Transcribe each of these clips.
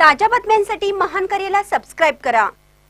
ताज्या बातम्यांसाठी महान करेला सबस्क्राईब करा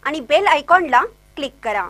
आणि बेल आयकॉनला क्लिक करा.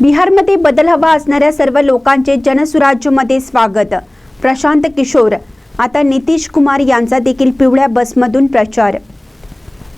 बिहारमध्ये बदल हवा असणाऱ्या सर्व लोकांचे जनसुराज्यमध्ये स्वागत. प्रशांत किशोर आता नितीश कुमार यांचा देखील पिवळ्या बसमधून प्रचार.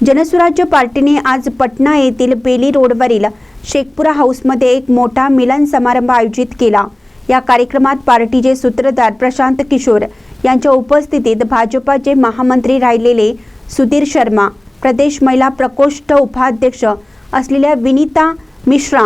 जनसुराज्य पार्टीने आज पटना येथील बेली रोडवरील शेखपुरा हाऊसमध्ये एक मोठा मिलन समारंभ आयोजित केला. या कार्यक्रमात पार्टीचे सूत्रधार प्रशांत किशोर यांच्या उपस्थितीत भाजपाचे महामंत्री राहिलेले सुधीर शर्मा प्रदेश महिला प्रकोष्ठ उपाध्यक्ष असलेल्या विनीता मिश्रा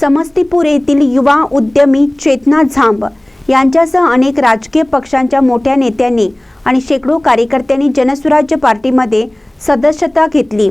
समस्तीपूर येथील युवा उद्यमी चेतना झांब यांच्यासह अनेक राजकीय पक्षांच्या मोठ्या नेत्यांनी आणि शेकडो कार्यकर्त्यांनी जनस्वराज्य पार्टीमध्ये सदस्यता घेतली.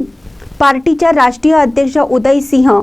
पार्टीच्या राष्ट्रीय अध्यक्ष उदय सिंह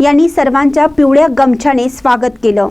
यांनी सर्वांच्या पिवळ्या गमछाने स्वागत केलं.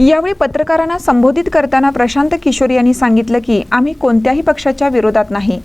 यावेळी पत्रकारांना संबोधित करताना प्रशांत किशोर यांनी सांगितलं की आम्ही कोणत्याही पक्षाच्या विरोधात नाही.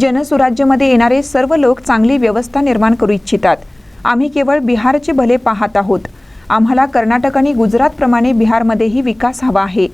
जनसुराज्यमध्ये येणारे सर्व लोक चांगली व्यवस्था निर्माण करू इच्छितात. आम्ही केवळ बिहारचे भले पाहत आहोत. आम्हाला कर्नाटक आणि गुजरातप्रमाणे बिहारमध्येही विकास हवा आहे.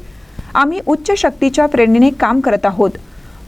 आम्ही उच्च शक्तीच्या प्रेरणेने काम करत आहोत.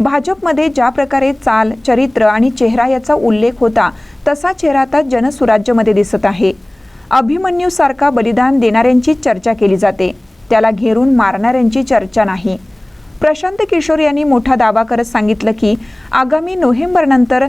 भाजपमध्ये ज्या प्रकारे चाल चरित्र आणि चेहरा याचा उल्लेख होता तसा चेहरा आता जनसुराज्यमध्ये दिसत आहे. अभिमन्यूसारखा बलिदान देणाऱ्यांची चर्चा केली जाते. त्याला घेरून मारणाऱ्यांची चर्चा नाही. प्रशांत किशोर यांनी मोठा दावा करत सांगितलं की आगामी नोव्हेंबरनंतर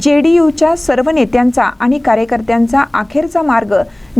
जे डी यूच्या सर्व नेत्यांचा आणि कार्यकर्त्यांचा अखेरचा मार्ग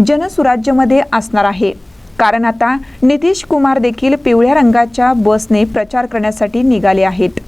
जनसुराज्यमध्ये असणार आहे. कारण आता नितीश कुमार देखील पिवळ्या रंगाच्या बसने प्रचार करण्यासाठी निघाले आहेत.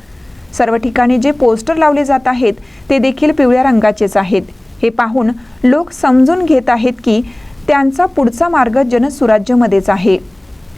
सर्व ठिकाणी जे पोस्टर लावले जात आहेत ते देखील पिवळ्या रंगाचेच आहेत. हे पाहून लोक समजून घेत आहेत की त्यांचा पुढचा मार्ग जनसुराज्यमध्येच आहे.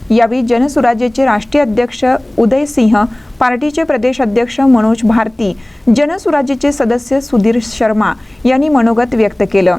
यावेळी जनसुराज्याचे राष्ट्रीय अध्यक्ष उदय सिंह पार्टीचे प्रदेश अध्यक्ष मनोज भारती जनसुराज्याचे सदस्य सुधीर शर्मा यांनी मनोगत व्यक्त केलं.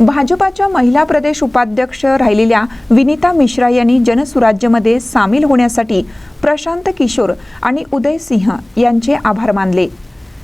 भाजपाच्या महिला प्रदेश उपाध्यक्ष राहिलेल्या विनीता मिश्रा यांनी जनसुराज्यमध्ये सामील होण्यासाठी प्रशांत किशोर आणि उदय सिंह यांचे आभार मानले.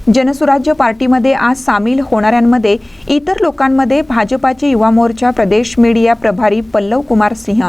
जनसुराज्य पार्टीमध्ये आज सामील होणाऱ्यांमध्ये इतर लोकांमध्ये भाजपाचे युवा मोर्चा प्रदेश मीडिया प्रभारी पल्लव कुमार सिंह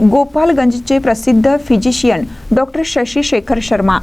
गोपालगंजचे प्रसिद्ध फिजिशियन डॉक्टर शशी शेखर शर्मा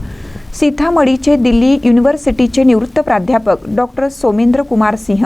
सीतामढीचे दिल्ली युनिव्हर्सिटीचे निवृत्त प्राध्यापक डॉक्टर सोमेंद्र कुमार सिंह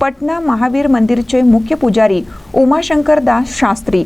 पटना महावीर मंदिरचे मुख्य पुजारी उमाशंकर दास शास्त्री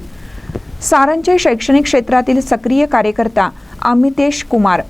सारंगचे शैक्षणिक क्षेत्रातील सक्रिय कार्यकर्ता अमितेश कुमार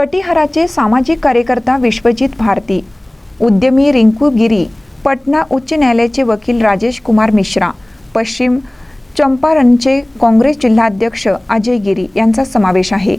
कटिहाराचे सामाजिक कार्यकर्ता विश्वजित भारती उद्यमी रिंकू गिरी पटना उच्च न्यायालयाचे वकील राजेश कुमार मिश्रा पश्चिम चंपारणचे काँग्रेस जिल्हाध्यक्ष अजय गिरी यांचा समावेश आहे.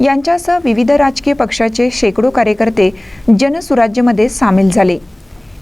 यांच्यासह विविध राजकीय पक्षाचे शेकडो कार्यकर्ते जनसुराज्यमध्ये सामील झाले.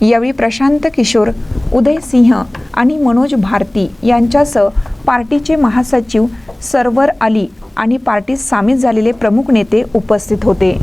यावेळी प्रशांत किशोर उदय सिंह आणि मनोज भारती यांच्यासह पार्टीचे महासचिव सरवर अली आणि पार्टीत सामील झालेले प्रमुख नेते उपस्थित होते.